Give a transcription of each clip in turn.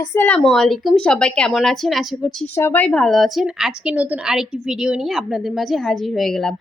আসসালামু আলাইকুম, সবাই কেমন আছেন? আশা করছি সবাই ভালো আছেন। আজকে নতুন আরেকটি ভিডিও নিয়ে আপনাদের মাঝে হাজির হয়ে গেলাম।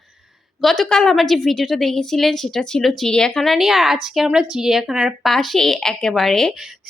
গতকাল আমার যে ভিডিওটা দেখেছিলেন সেটা ছিল চিড়িয়াখানা নিয়ে, আর আজকে আমরা চিড়িয়াখানার পাশেই একেবারে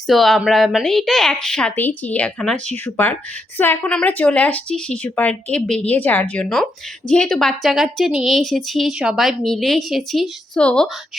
সো আমরা মানে এটা একসাথেই চিড়িয়াখানা শিশু পার্ক। সো এখন আমরা চলে আসছি শিশু পার্কে বেরিয়ে যাওয়ার জন্য। যেহেতু বাচ্চা কাচ্চা নিয়ে এসেছি, সবাই মিলে এসেছি সো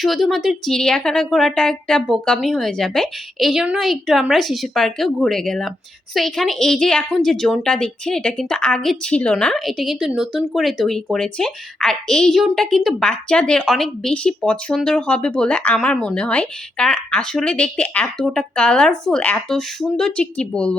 শুধুমাত্র চিড়িয়াখানা ঘোরাটা একটা বোকামি হয়ে যাবে। এই জন্য একটু আমরা শিশু পার্কেও ঘুরে গেলাম। সো এখানে এই যে এখন যে জোনটা দেখছেন, এটা কিন্তু আগে ছিল না, এটা কিন্তু নতুন করে তৈরি করেছে। আর এই জোনটা কিন্তু বাচ্চাদের অনেক বেশি পছন্দের হবে বলে আমার মনে হয়। কারণ আসলে দেখতে এতটা কালারফুল এত সুন্দর যে কি বলব?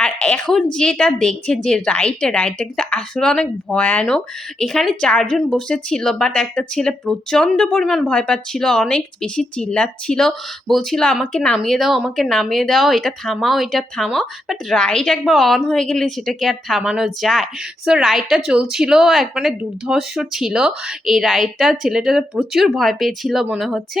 আর এখন যেটা দেখছেন যে রাইডটা রাইডটা কিন্তু আসলে অনেক ভয়ানক। এখানে চারজন বসেছিল বাট একটা ছেলে প্রচণ্ড পরিমাণ ভয় পাচ্ছিল, অনেক বেশি চিল্লাচ্ছিল। বলছিল, আমাকে নামিয়ে দাও, আমাকে নামিয়ে দাও, এটা থামাও এটা থামাও। বাট রাইড একবার অন হয়ে গেলে সেটাকে আর থামানো যায়। সো রাইডটা চলছিল, এক মানে দুর্ধর্ষ ছিল। এই রাইডটা ছেলেটা প্রচুর ভয় পেয়েছিল মনে হচ্ছে।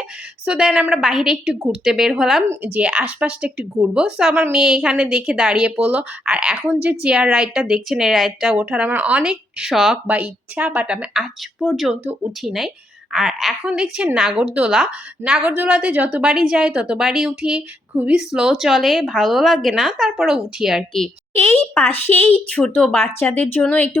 সো দেন আমরা বাইরে একটু ঘুরতে বের হলাম, যে আশপাশটা একটু ঘুরবো। সো আমার মেয়ে এখানে দেখে দাঁড়িয়ে পড়ল। আর এখন যে চেয়ার রাইডটা দেখছেন, এই রাইডটা ওঠার আমার অনেক শখ বা ইচ্ছা বাট আমি আজ পর্যন্ত উঠি নাই। আর এখন দেখছেন নাগরদোলা। নাগরদোলাতে যতবারই যাই, ততবারই উঠি। খুবই স্লো চলে, ভালো লাগে না তারপরে উঠি আর কি। এই পাশেই ছোট বাচ্চাদের জন্য একটু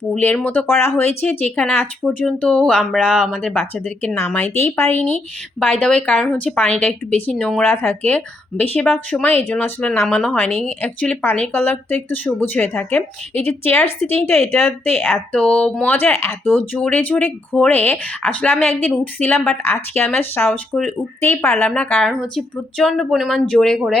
পুলের মতো করা হয়েছে, যেখানে আজ পর্যন্ত আমরা আমাদের বাচ্চাদেরকে নামাইতেই পারিনি। বাই ওয়ে কারণ হচ্ছে পানিটা একটু বেশি নোংরা থাকে। বেশিরভাগ সময় এই জন্য আসলে নামানো হয়নি। অ্যাকচুয়ালি পানির কালার তো একটু সবুজ হয়ে থাকে। এই যে চেয়ার সিটিংটা এটাতে এত মজার এত জোরে জোরে ঘোরে। আসলে আমি একদিন উঠছিলাম বাট আজকে আমি সাহস করে উঠতেই পারলাম না। কারণ হচ্ছে প্রচণ্ড পরিমাণ জোরে ঘোরে,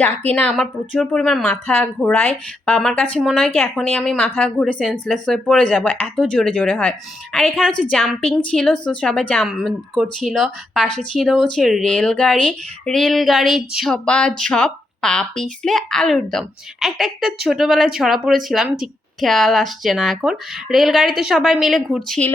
যা কিনা আমার প্রচুর পরিমাণ মাথা ঘোরায়। বা আমার কাছে মনে হয় কি এখনই আমি মাথা ঘুরে সেন্সলেস হয়ে পড়ে যাব, এত জোরে জোরে হয়। আর এখানে হচ্ছে জাম্পিং ছিল সো সবাই জাম্প করছিল, পাশে ছিল হচ্ছে রেলগাড়ি রেলগাড়ি ঝপা ঝপ পা পিছলে আলুর দম। একটা একটা ছোটোবেলায় ছড়া পড়েছিলাম, ঠিক খেয়াল আসছে না এখন। রেলগাড়িতে সবাই মিলে ঘুরছিল।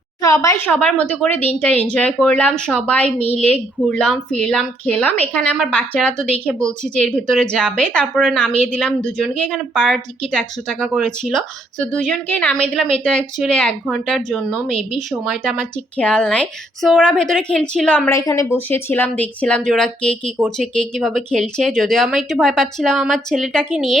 সবাই সবার মতো করে দিনটা এনজয় করলাম, সবাই মিলে ঘুরলাম, ফিরলাম, খেলাম। এখানে আমার বাচ্চারা তো দেখে বলছে যে এর ভেতরে যাবে। তারপরে নামিয়ে দিলাম দুজনকে। এখানে পার টিকিট একশো টাকা করেছিল সো দুজনকেই নামিয়ে দিলাম। এটা অ্যাকচুয়ালি এক ঘণ্টার জন্য। মেবি সময়টা আমার ঠিক খেয়াল নাই। সো ওরা ভেতরে খেলছিল। আমরা এখানে বসেছিলাম, দেখছিলাম যে ওরা কে কী করছে, কে কীভাবে খেলছে। যদিও আমি একটু ভয় পাচ্ছিলাম আমার ছেলেটাকে নিয়ে,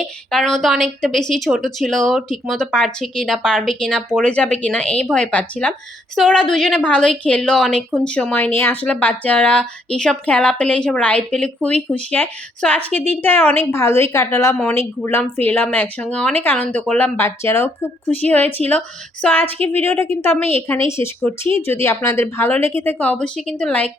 কারণ ও তো অনেকটা বেশি ছোট ছিল। ঠিকমতো পারছে কি না পারবে কি না পড়ে যাবে কি না এই ভয় পাচ্ছিলাম। সো ওরা দুজনে ভালোই খেললো অনেকক্ষণ সময় নিয়ে। আসলে বাচ্চারা এইসব খেলা পেলে এইসব রাইড পেলে খুবই খুশি হয়। সো আজকের দিনটায় অনেক ভালোই কাটালাম, অনেক ঘুরলাম, ফিরলাম, একসঙ্গে অনেক আনন্দ করলাম, বাচ্চারাও খুব খুশি হয়েছিল। সো আজকে ভিডিওটা কিন্তু আমি এখানেই শেষ করছি। যদি আপনাদের ভালো লেগে থাকে, অবশ্যই কিন্তু লাইক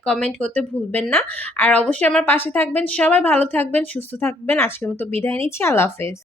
কমেন্ট করতে ভুলবেন না। আর অবশ্যই আমার পাশে থাকবেন। সবাই ভালো থাকবেন, সুস্থ থাকবেন। আজকের মতো বিদায় নিচ্ছি। আল্লাহ হাফেজ।